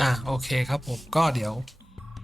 อะโอเคครับผมก็เดี๋ยว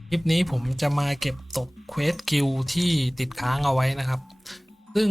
คลิปนี้ผมจะมาเก็บตกเควสกิลที่ติดค้างเอาไว้นะครับ ซึ่ง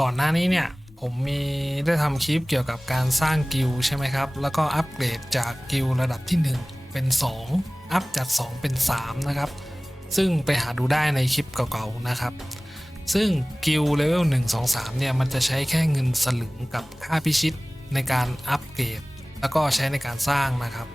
ก่อนหน้านี้เนี่ยผมมีได้ทำคลิปเกี่ยวกับการสร้างกิลใช่ไหมครับ แล้วก็อัปเกรดจากกิลระดับที่ 1 เป็น 2 อัพจาก 2 เป็น 3 นะครับ ซึ่งไปหาดูได้ในคลิปเก่าๆนะครับ ซึ่งกิลเลเวล1 2 3 เนี่ยมันจะใช้แค่เงินสลึงกับค่าพิชิตในการอัปเกรด แล้วก็ใช้ในการสร้างนะครับ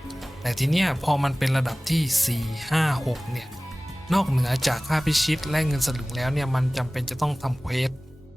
แต่ทีเนี้ยพอมันเป็นระดับที่ 4 5 6 เนี่ย นอกเหนือจากค่าพิชิตและเงินสลึงแล้วเนี่ยมันจำเป็นจะต้องทำเควส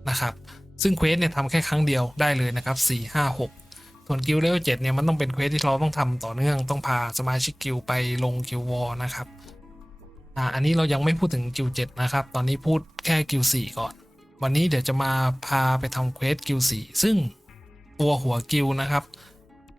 นะครับ ซึ่งเควสเนี่ยทำแค่ครั้งเดียวได้เลยนะครับ 4 5 6 ส่วนกิลเลเวล7เนี่ยมันต้องเป็นเควสที่เราต้องทำต่อเนื่องต้องพาสมาชิกกิลไปลงกิลวอลนะครับอ่าอันนี้เรายังไม่พูดถึงกิล7นะครับ ตอนนี้พูดแค่กิล4ก่อน วันนี้เดี๋ยวจะมาพาไปทำเควสกิล4ซึ่งตัวหัวกิลนะครับ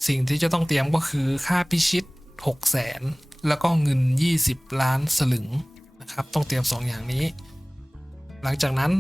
สิ่งที่จะต้องเตรียมก็คือค่าพิชิต 6 0แสนแล้วก็เงิน 20 ล้านสลึงนะครับ ต้องเตรียม 2 อย่างนี้ หลังจากนั้น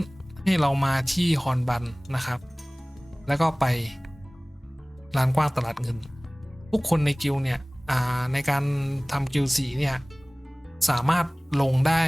ให้เรามาที่ฮอนบันนะครับ แล้วก็ไปลานกว้างตลาดเงิน ทุกคนในกิลเนี่ยในการทำกิลสีเนี่ย สามารถลงได้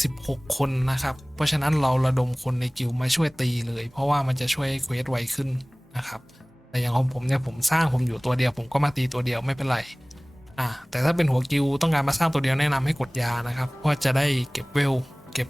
16 คนนะครับ เพราะฉะนั้นเราระดมคนในกิลมาช่วยตีเลย เพราะว่ามันจะช่วยเควสไวขึ้นนะครับ แต่อย่างของผมเนี่ยผมสร้างผมอยู่ตัวเดียว ผมก็มาตีตัวเดียวไม่เป็นไร อ่าแต่ถ้าเป็นหัวกิลต้องการมาสร้างตัวเดียวแนะนำให้กดยานะครับเพราะจะได้เก็บเวลเก็บ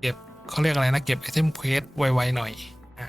เก็บเขาเรียกอะไรนะ เก็บไอเทมเควสไวๆหน่อยอ่า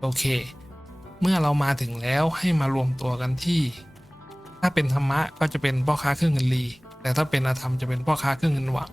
โอเค เมื่อเรามาถึงแล้วให้มารวมตัวกันที่ ถ้าเป็นธรรมะก็จะเป็นพ่อค้าเครื่องเงินรีแต่ถ้าเป็นอาธรรมจะเป็นพ่อค้าเครื่องเงินหวัง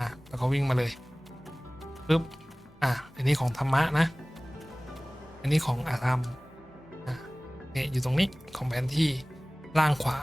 อะแล้วก็วิ่งมาเลยปึ๊บอะอันนี้ของธรรมะนะ อันนี้ของอาธรรมอะเนี่ยอยู่ตรงนี้ของแผนที่ ล่างขวา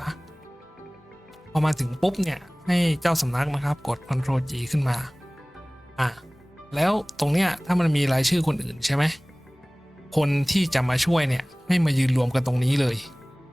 พอมาถึงปุ๊บเนี่ย ให้เจ้าสำนักนะครับ กด Ctrl G ขึ้นมา อะ แล้วตรงเนี้ยถ้ามันมีรายชื่อคนอื่นใช่ไหม คนที่จะมาช่วยเนี่ย ให้มายืนรวมกันตรงนี้เลย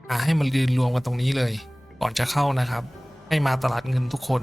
อะให้มายืนรวมกันตรงนี้เลย ก่อนจะเข้านะครับ ให้มาตลาดเงินทุกคน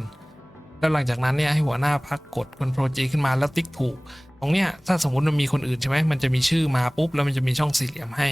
แล้วหลังจากนั้นเนี่ยให้หัวหน้าพักกด Ctrl G ขึ้นมาแล้วติ๊กถูก ตรงเนี้ยถ้าสมมติมันมีคนอื่นใช่ไหมมันจะมีชื่อมาปุ๊บแล้วมันจะมีช่องสี่เหลี่ยมให้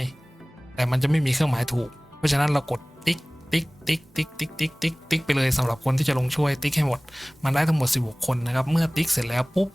แต่มันจะไม่มีเครื่องหมายถูก เพราะฉะนั้นเรากด ติ๊กติ๊กติ๊กติ๊กติ๊กติ๊กติ๊กไปเลยสำหรับคนที่จะลงช่วยติ๊กให้หมด มันได้ทั้งหมด 16 คนนะครับ เมื่อติ๊กเสร็จแล้วปุ๊บ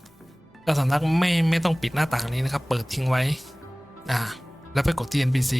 เจ้าสำนักไม่ไม่ต้องปิดหน้าต่างนี้นะครับ เปิดทิ้งไว้ อ่า แล้วไปกดที่ NPC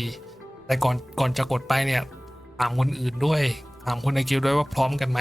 แต่ก่อนก่อนจะกดไปเนี่ยถามคนอื่นด้วยถามคนในกิลด้วยว่าพร้อมกันไหม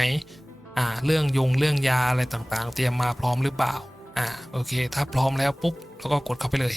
อ่า เรื่องยงเรื่องยาอะไรต่างๆ เตรียมมาพร้อมหรือเปล่า อ่า โอเค ถ้าพร้อมแล้วปุ๊บเราก็กดเข้าไปเลย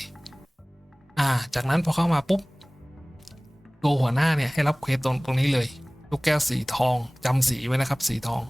อ่า จากนั้นพอเข้ามาปุ๊บตัวหัวหน้าเนี่ยให้รับเควสตรงตรงนี้เลย ลูกแก้วสีทองจำสีไว้นะครับ สีทอง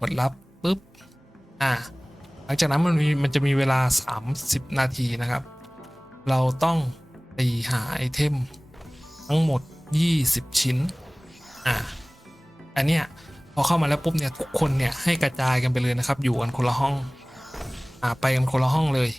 กดรับปุ๊บ อ่า หลังจากนั้นมันมีมันจะมีเวลา 30 นาทีนะครับ เราต้องตีหาไอเทม ทั้งหมด 20 ชิ้น อ่า อันเนี้ยพอเข้ามาแล้วปุ๊บเนี่ยทุกคนเนี่ยให้กระจายกันไปเลยนะครับ อยู่กันคนละห้อง อ่าไปกันคนละห้องเลย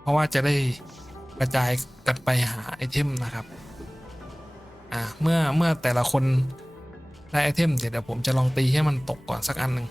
เพราะว่าจะได้กระจายกันไปหาไอเทมนะครับ อ่าเมื่อเมื่อแต่ละคน ได้ไอเทมเดี๋ยวเดี๋ยวผมจะลองตีให้มันตกก่อนสักอันหนึ่ง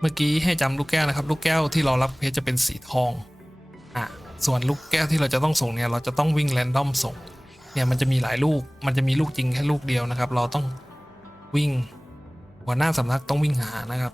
เมื่อกี้ให้จำลูกแก้วนะครับ ลูกแก้วที่เรารับเพชรจะเป็นสีทองอะส่วนลูกแก้วที่เราจะต้องส่งเนี่ย เราจะต้องวิ่งแรนดอมส่ง เนี่ยมันจะมีหลายลูก มันจะมีลูกจริงแค่ลูกเดียวนะครับ เราต้องวิ่งหัวหน้าสำนักต้องวิ่งหานะครับ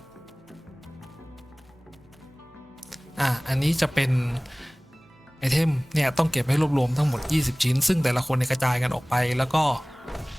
อะอันนี้จะเป็น เทมเนี่ยต้องเก็บให้รวบรวมทั้งหมด 20 ชิ้น ซึ่งแต่ละคนกระจายกันออกไป แล้วก็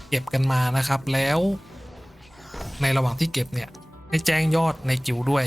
เก็บกันมานะครับ แล้ว ในระหว่างที่เก็บเนี่ยให้แจ้งยอดในกิวด้วย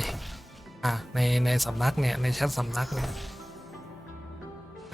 อะในในสำนักเนี่ยในแชทสำนักเนี่ย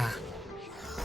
อะ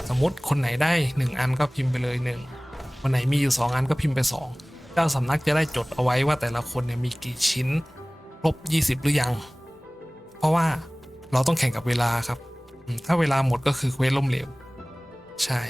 สมมติคนไหนได้ 1 อันก็พิมพ์ไปเลย 1 คนไหนมีอยู่ 2 อันก็พิมพ์ไป 2 เจ้าสำนักจะได้จดเอาไว้ว่าแต่ละคนเนี่ยมีกี่ชิ้นครบ 20 หรือยัง เพราะว่าเราต้องแข่งกับเวลาครับ ถ้าเวลาหมดก็คือเควสล่มเหลว ใช่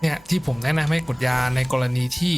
เนี่ย ที่ผมแนะนำให้กดยาในกรณีที่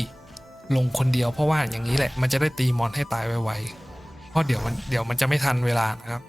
ลงคนเดียวเพราะว่าอย่างนี้แหละ มันจะได้ตีมอนให้ตายไวๆ เพราะเดี๋ยวมันเดี๋ยวมันจะไม่ทันเวลานะครับ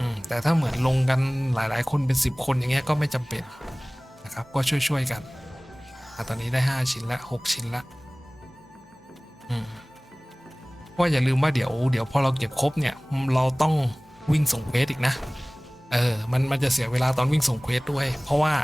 อืมแต่ถ้าเหมือนลงกันหลายๆ คนเป็น 10 คนอย่างเงี้ยก็ไม่จำเป็นนะครับ ก็ช่วยๆกันอตอนนี้ได้ 5 ชิ้นละ 6 ชิ้นละอืมเพราะว่าอย่าลืมว่าเดี๋ยวเดี๋ยวพอเราเก็บครบเนี่ย เราต้อง วิ่งส่งเควสอีกนะ เออ มันมันจะเสียเวลาตอนวิ่งส่งเควสด้วย เพราะว่า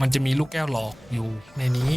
มันจะมีลูกแก้วหลอกอยู่ในนี้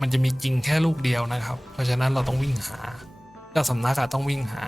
มันจะมีจริงแค่ลูกเดียวนะครับ เพราะฉะนั้นเราต้องวิ่งหาเจ้าสำนักอะต้องวิ่งหา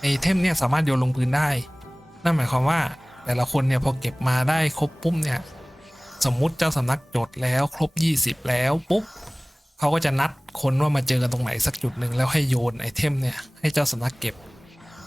ไอเทมเนี่ยสามารถโยนลงพื้นได้ นั่นหมายความว่าแต่ละคนเนี่ยพอเก็บมาได้ครบปุ๊บเนี่ยสมมุติเจ้าสำนักจดแล้วครบ 20 แล้วปุ๊บเขาก็จะนัดคนว่ามาเจอกันตรงไหนสักจุดหนึ่งแล้วให้โยนไอเทมเนี่ยให้เจ้าสำนักเก็บ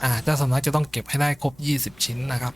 อ่าเจ้าสำนักจะต้องเก็บให้ได้ครบ 20 ชิ้นนะครับ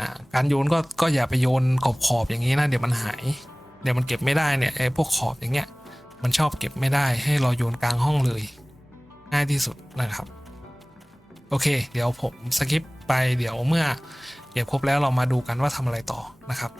อ่าการโยนก็ก็อย่าไปโยนขอบขอบอย่างนี้นะเดี๋ยวมันหาย เดี๋ยวมันเก็บไม่ได้เนี่ยไอ้พวกขอบอย่างเงี้ยมันชอบเก็บไม่ได้ให้เราโยนกลางห้องเลยง่ายที่สุดนะครับโอเค เดี๋ยวผมสกิปไปเดี๋ยวเมื่อเก็บครบแล้วเรามาดูกันว่าทำอะไรต่อนะครับ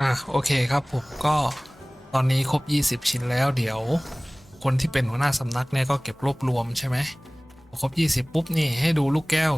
อะโอเคครับผมก็ตอนนี้ครบ 20 ชิ้นแล้วเดี๋ยว คนที่เป็นหัวหน้าสำนักเนี่ยก็เก็บรวบรวมใช่ไหมพอครบ 20 ปุ๊บนี่ให้ดูลูกแก้ว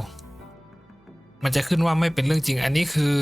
มันจะขึ้นว่าไม่เป็นเรื่องจริง อันนี้คือ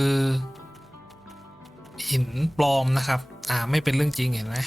หินปลอมนะครับ อ่าไม่เป็นเรื่องจริงเห็นไหม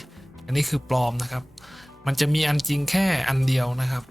อันนี้คือปลอมนะครับ มันจะมีอันจริงแค่อันเดียวนะครับ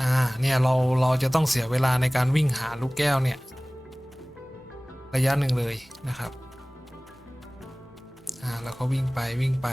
อ่าเนี่ยเราเราจะต้องเสียเวลาในการวิ่งหาลูกแก้วเนี่ย ระยะหนึ่งเลยนะครับ อ่าแล้วก็วิ่งไปวิ่งไป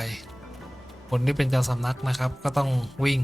คนที่เป็นเจ้าสำนักนะครับ ก็ต้องวิ่ง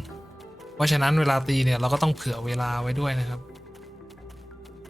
เพราะฉะนั้นเวลาตีเนี่ยเราก็ต้องเผื่อเวลาไว้ด้วยนะครับ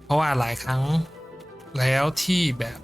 เพราะว่าหลายครั้งแล้วที่แบบ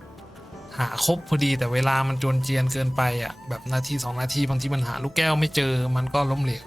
หาครบพอดีแต่เวลามันจวนเจียนเกินไปอะแบบนาทีสองนาทีบางทีมันหาลูกแก้วไม่เจอมันก็ล้มเหลว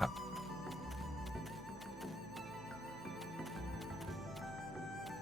ครับ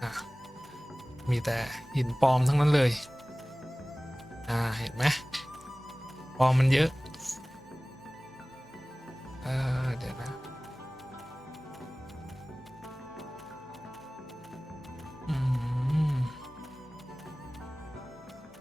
อะมีแต่หินปลอมทั้งนั้นเลย อ่าเห็นไหมปลอมมันเยอะ เออเดี๋ยวนะอืม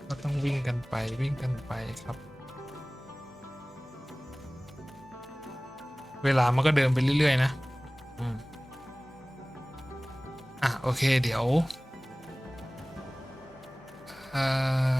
ก็ต้องวิ่งกันไปวิ่งกันไปครับ เวลามันก็เดินไปเรื่อย ๆ นะอืมอะ โอเค เดี๋ยวเอ่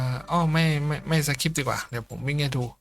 ออ้อไม่ ไม่ ไม่สคริปต์ดีกว่า เดี๋ยวผมวิ่งให้ดู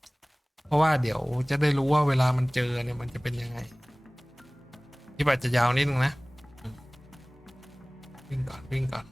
เพ ราะว่าเดี๋ยวจะได้รู้ว่าเวลามันเจอเนี่ยมันจะเป็นยังไงที่อาจจะยาวนิดนึงนะวิ่งก่อนวิ่งก่อน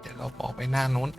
เดี๋ยวเราออกไปหน้านู้น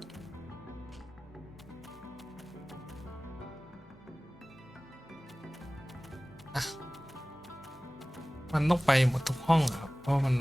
มันต้องไปหมดทุกห้องครับ เพราะมัน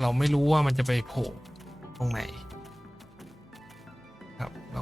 เราไม่รู้ว่ามันจะไปโผล่ตรงไหน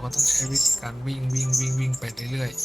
ก็ต้องใช้วิธีการวิ่งวิ่งวิ่งวิ่งไปเรื่อยๆ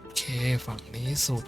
โอเค ฝั่งนี้สุด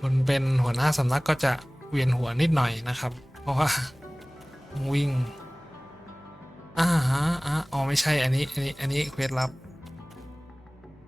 คนเป็นหัวหน้าสำนักก็จะเวียนหัวนิดหน่อยนะครับ เพราะว่าวิ่งอ่าฮะอ๋อไม่ใช่อันนี้ อันนี้ อันนี้เควสลับ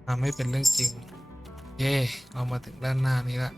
อ่าไม่เป็นเรื่องจริง เย่เรามาถึงด้านหน้านี้ละ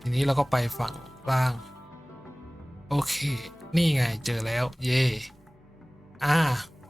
ทีนี้เราก็ไปฝั่งล่าง โอเค นี่ไงเจอแล้ว เย่อ่า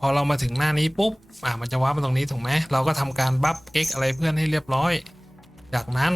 พอเรามาถึงหน้านี้ปุ๊บ อ่า มันจะว้าร์ปมาตรงนี้ถูกไหม เราก็ทำการบัฟเอ็กอะไรเพื่อนให้เรียบร้อย จากนั้น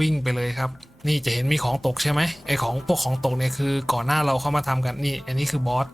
วิ่งไปเลยครับ นี่จะเห็นมีของตกใช่ไหมไอของพวกของตกเนี่ยคือก่อนหน้าเราเข้ามาทำกันนี่ อันนี้คือบอส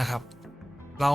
นะครับ เรา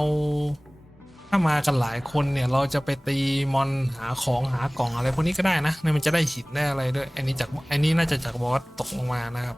ถ้ามากันหลายคนเนี่ยเราจะไปตีมอนหาของหากล่องอะไรพวกนี้ก็ได้นะเนี่ยมันจะได้หินได้อะไรด้วยอันนี้จากอันนี้น่าจะจากบอสตกลงมานะครับ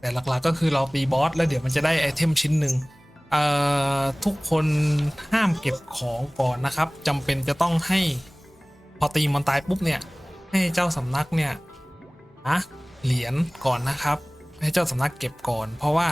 แต่หลักๆก็คือเราตีบอสแล้วเดี๋ยวมันจะได้ไอเทมชิ้นหนึ่งเอ่อทุกคนห้ามเก็บของก่อนนะครับจำเป็นจะต้องให้พอตีมอนตายปุ๊บเนี่ย ให้เจ้าสำนักเนี่ยอะเหรียญก่อนนะครับ ให้เจ้าสำนักเก็บก่อน เพราะว่า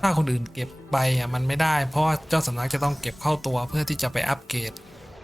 ถ้าคนอื่นเก็บไปอะมันไม่ได้ เพราะว่าเจ้าสำนักจะต้องเก็บเข้าตัวเพื่อที่จะไปอัปเกรด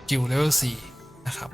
กิลเลเวล4นะครับ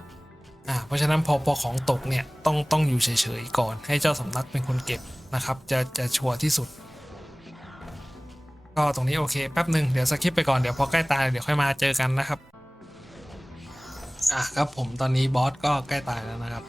อ่าเพราะฉะนั้นพอพอของตกเนี่ยต้องต้องอยู่เฉยๆก่อนให้เจ้าสำนักเป็นคนเก็บนะครับ จะจะชัวร์ที่สุด ก็ตรงนี้โอเคแป๊บหนึ่งเดี๋ยวสคิปไปก่อนเดี๋ยวพอใกล้ตายเดี๋ยวค่อยมาเจอกันนะครับอะครับผมตอนนี้บอสก็ใกล้ตายแล้วนะครับ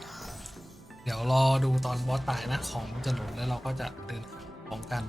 เดี๋ยวรอดูตอนบอสตายนะของมันจะหล่นแล้วเราก็จะเดินของกัน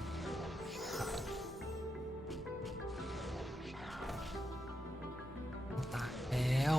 แล้ว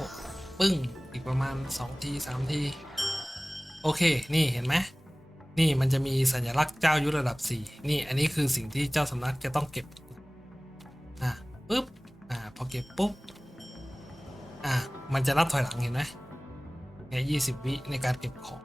ปึ้ง อีกประมาณ 2 ที3ที โอเค นี่เห็นไหมนี่มันจะมีสัญลักษณ์เจ้ายุทธระดับ 4 นี่อันนี้คือสิ่งที่เจ้าสำนักจะต้องเก็บ อะปุ๊บ อ่า พอเก็บปุ๊บ อ่า มันจะนับถอยหลังเห็นไหมเนี่ยยี่สิบวิในการเก็บของ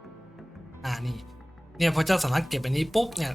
อ่า นี่ เนี่ยพอเจ้าสำนักเก็บอันนี้ปุ๊บเนี่ย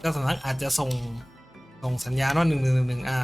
เจ้าสำนักอาจจะส่ง ส่งสัญญาณว่าหนึ่งหนึ่งหนึ่งอ่า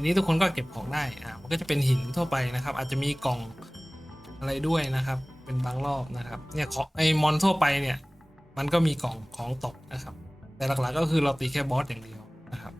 ทีนี้ทุกคนก็เก็บของได้อ่ามันก็จะเป็นหินทั่วไปนะครับ อาจจะมีกล่องอะไรด้วยนะครับ เป็นบางรอบนะครับเนี่ยขอไอมอนทั่วไปเนี่ย มันก็มีกล่องของตกนะครับ แต่หลักๆก็คือเราตีแค่บอสอย่างเดียวนะครับ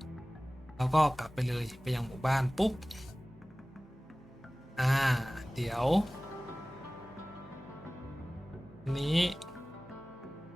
แล้วก็กลับไปเลยไปยังหมู่บ้านปุ๊บอ่าเดี๋ยวนนี้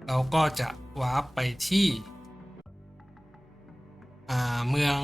เราก็จะวาร์ปไปที่อ่าเมือง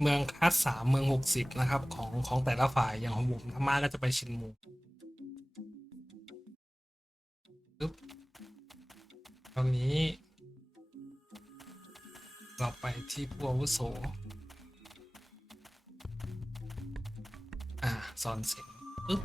เมืองคัสสามเมืองหกสิบนะครับ ของของแต่ละฝ่ายอย่างของผมธรรมาก็จะไปชินมูปึ๊บตรงนี้ เราไปที่ผู้อาวุโส อ่าสอนเสียงปึ๊บ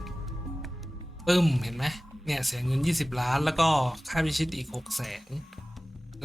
ปึ้ม เห็นไหมเนี่ย เสียเงิน 20 ล้านแล้วก็ค่าพิชิตอีก6แสน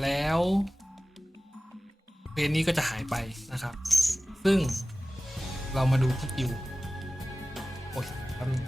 แล้วเพนนี้ก็จะหายไปนะครับ ซึ่งเรามาดูที่คิวโอ้ยแป๊บนึง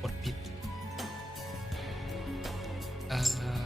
กดผิดเอ่อ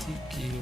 ที่คิว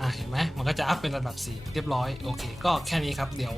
อะเห็นไหมมันก็จะอัพเป็นระดับ 4 เรียบร้อย โอเค ก็แค่นี้ครับ เดี๋ยว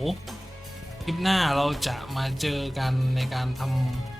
คลิปหน้าเราจะมาเจอกันในการท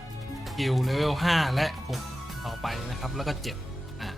ำกิลเลเวล 5 และ 6 ต่อไปนะครับ แล้วก็ 7 อ่า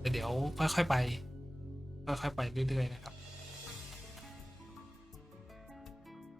แต่เดี๋ยวค่อยๆไป ค่อยๆไปเรื่อยๆนะครับ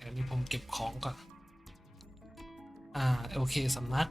เดี๋ยวนี้ผมเก็บของก่อน อ่าโอเคสำนัก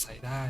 ใส่ได้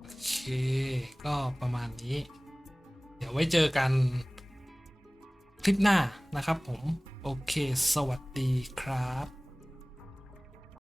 โอเค ก็ประมาณนี้ เดี๋ยวไว้เจอกันคลิปหน้านะครับผม โอเค สวัสดีครับ